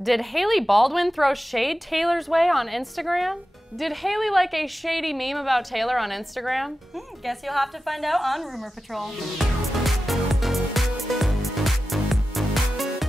Did Hailey Baldwin throw shade Taylor's way on Instagram? Did Hailey like a shady meme about Taylor on Instagram? Hmm, guess you'll have to find out on Rumor Patrol.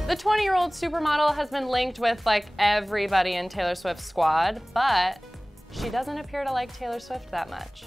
The 20 year old supermodel has been linked with like everybody in Taylor Swift's squad, but she doesn't appear to like Taylor Swift that much.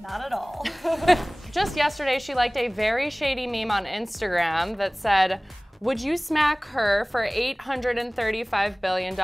Not at all. Just yesterday, she liked a very shady meme on Instagram that said, would you smack her for $835 billion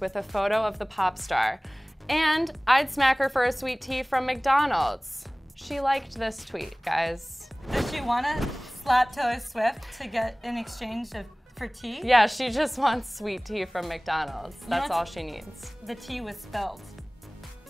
with a photo of the pop star? And I'd smack her for a sweet tea from McDonald's. She liked this tweet, guys. Does she want to slap Taylor Swift to get in exchange of, for tea? Yeah, she just wants sweet tea from McDonald's. That's all she needs. The tea was spelled.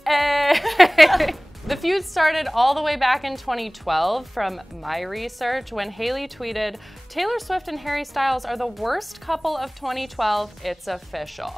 Hey. Eh. the feud started all the way back in 2012 from my research when Hailey tweeted, Taylor Swift and Harry Styles are the worst couple of 2012, it's official.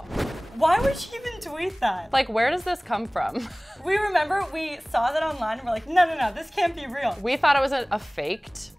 Why would she even tweet that? Like, where does this come from? We remember we saw that online and we're like, no, no, no, this can't be real. We thought it was a, a faked,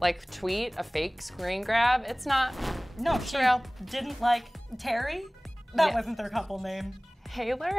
like, tweet, a fake screen grab. It's not. No, she real. didn't like Terry. That Yeah. wasn't their couple name. Taylor?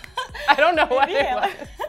I don't know what Maybe it Taylor. was.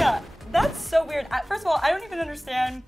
Yeah, that's so weird. First of all, I don't even understand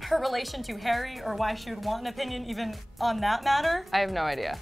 her relation to Harry or why she would want an opinion even on that matter. I have no idea.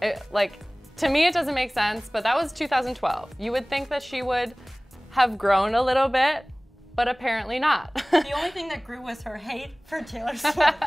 It, like, to me, it doesn't make sense, but that was 2012. You would think that she would have grown a little bit, but apparently not. The only thing that grew was her hate for Taylor Swift.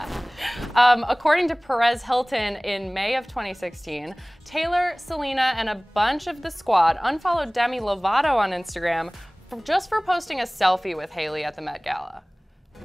um, according to Perez Hilton in May of 2016, Taylor, Selena, and a bunch of the squad unfollowed Demi Lovato on Instagram just for posting a selfie with Hailey at the Met Gala.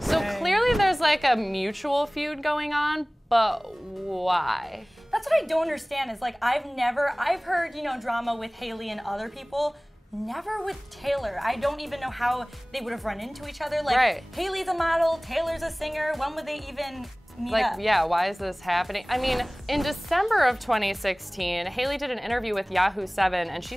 So Dang. clearly there's like a mutual feud going on, but why? That's what I don't understand is like I've never I've heard, you know, drama with Hailey and other people. Never with Taylor. I don't even know how they would have run into each other. Like Right. Hailey's a model, Taylor's a singer. When would they even meet Like, up? yeah, why is this happening? I mean, in December of 2016, Hailey did an interview with Yahoo 7 and she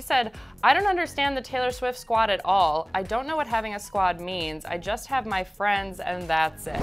said, I don't understand the Taylor Swift squad at all. I don't know what having a squad means. I just have my friends and that's it.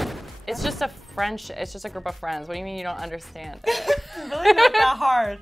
It's just a friendship, it's just a group of friends. What do you mean you don't understand it? really not that hard.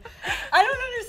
I don't understand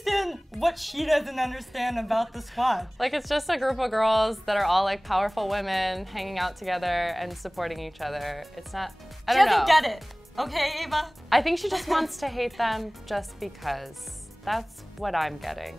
what she doesn't understand about the squad. like, it's just a group of girls that are all like powerful women hanging out together and supporting each other. It's not, I She don't know. She doesn't get it. Okay, Ava? I think she just wants to hate them just because. That's what I'm getting.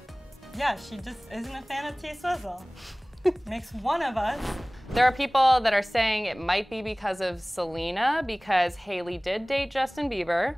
Yeah, she just isn't a fan of T Swizzle. Makes one of us. There are people that are saying it might be because of Selena, because Hailey did date Justin Bieber,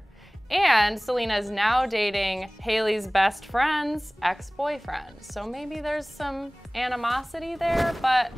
and Selena is now dating Hailey's best friend's ex boyfriend. So maybe there's some animosity there, but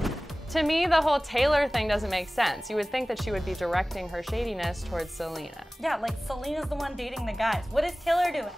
to me, the whole Taylor thing doesn't make sense. You would think that she would be directing her shadiness towards Selena. Yeah, like Selena's the one dating the guys. What is Taylor doing?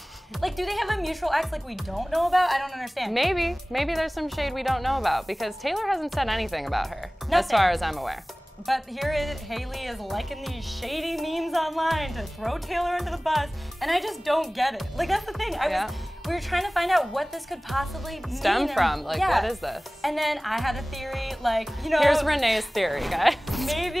Like, do they have a mutual ex like we don't know about? I don't understand. Maybe, maybe there's some shade we don't know about because Taylor hasn't said anything about her, as far as I'm aware. But here is Hailey is liking these shady memes online to throw Taylor under the bus, and I just don't get it. Like that's the thing. I Yeah. was we were trying to find out what this could possibly Stem mean from, like, yeah. what is this? And then I had a theory, like you know, Here's Renee's theory, guys. maybe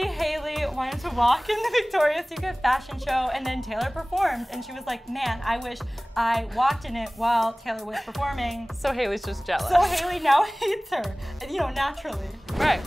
Hailey wanted to walk in the Victoria's Secret fashion show, and then Taylor performed, and she was like, "Man, I wish I walked in it while Taylor was performing." So Hailey's just jealous. So Hailey now hates her, you know, naturally. right.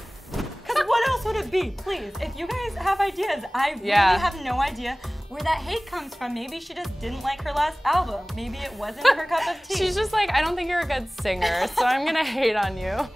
What else would it be? Please, if you guys have ideas, I Yeah. really have no idea where that hate comes from. Maybe she just didn't like her last album. Maybe it wasn't her cup of tea. She's just like, I don't think you're a good singer, so I'm gonna hate on you.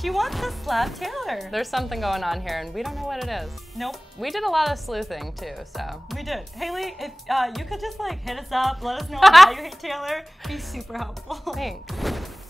she wants to slap Taylor. There's something going on here, and we don't know what it is. nope, We did a lot of sleuthing too, so. we did. Hailey, if uh, you could just like hit us up, let us know why you hate Taylor, be super helpful. Thanks.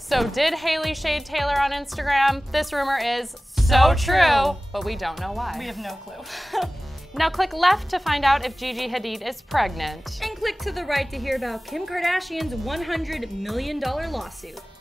So, did Hailey shade Taylor on Instagram? This rumor is So so, true. true, but we don't know why. We have no clue. Now, click left to find out if Gigi Hadid is pregnant. and click to the right to hear about Kim Kardashian's $100 million lawsuit.